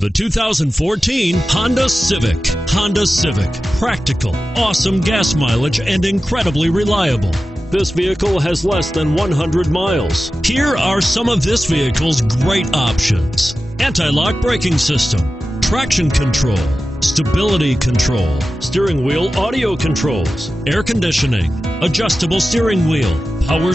The 2014 Honda Civic. Honda Civic. Practical, awesome gas mileage, and incredibly reliable. This vehicle has less than 100 miles. Here are some of this vehicle's great options anti lock braking system, traction control, stability control, steering wheel audio controls, air conditioning, adjustable steering wheel, power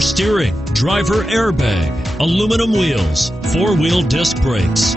steering, driver airbag, aluminum wheels, four wheel disc brakes.